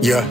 Yeah.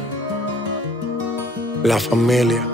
La familia.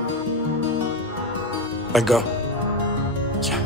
Let's go. Yeah.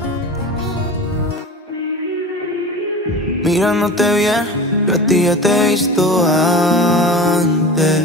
Mirándote bien, yo a ti ya te he visto antes.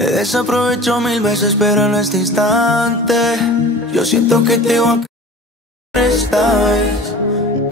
He desaprovechado mil veces, pero en este instante yo siento que te voy a esta vez.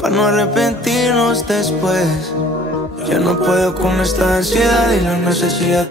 Para no arrepentirnos después. Ya no puedo con esta ansiedad y la necesidad.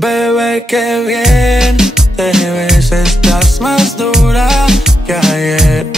Bebé, qué bien te ves, estás más dura que ayer.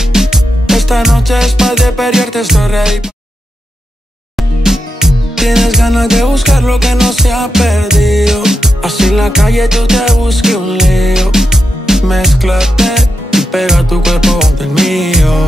Esta noche es para de pelearte, estoy ready. Tienes ganas de buscar lo que no se ha perdido. Así en la calle tú te busques un lío. Mezclate y pega tu cuerpo ante el mío.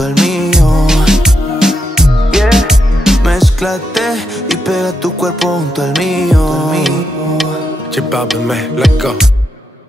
Junto al mío. Yeah. Mezclate y pega tu cuerpo junto al mío. Chip out with me, let's go.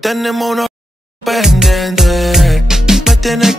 Tenemos unos pendientes. Me tienes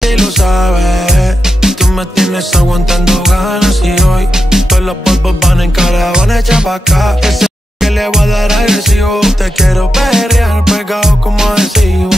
que y lo sabes. Tú me tienes aguantando ganas y hoy todos los polvos van en caravana hecha pa' acá. Ese que le voy a dar agresivo. Te quiero perrear pegado como adhesivo.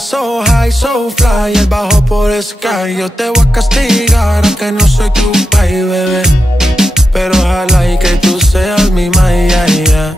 So high, so fly El bajo por sky. Yo te voy a castigar aunque no soy tu país, bebé. Pero ojalá y que tú seas mi maya, ya.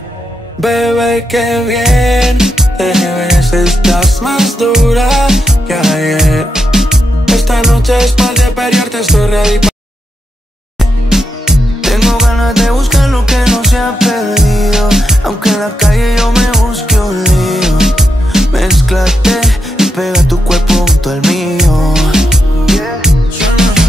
Bebé, qué bien te ves Estás más dura que ayer. Esta noche es para de pelearte, estoy ready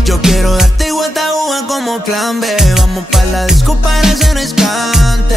Yo quiero darte uva como plan B. Vamos pa' la disco para hacer escante.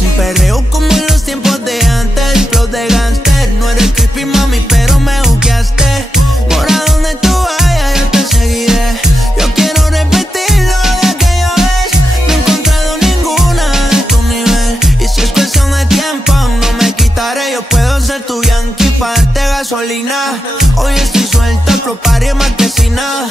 Un perreo como en los tiempos de antes. Flow de gangster. No eres creepy, mami, pero me buqueaste. Por a donde tú vayas, yo te seguiré. Yo quiero repetir lo de aquella vez. No he encontrado ninguna de tu nivel. Y si es cuestión de tiempo, no me quitaré. Yo puedo ser tu yankee, parte gasolina. Hoy estoy suelta, pro party, marquesina.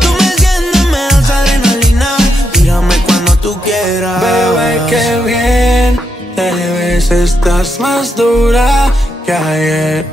Tú me enciendes, me das adrenalina. Tírame cuando tú quieras. Bebé, qué bien te ves, estás más dura que ayer.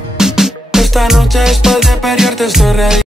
Esta noche después de pelearte estoy ready.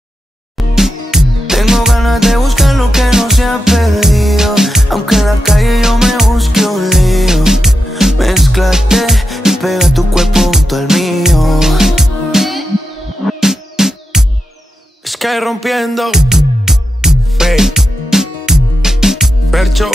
Percho.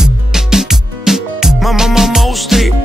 Mamá, mamá, Mousty.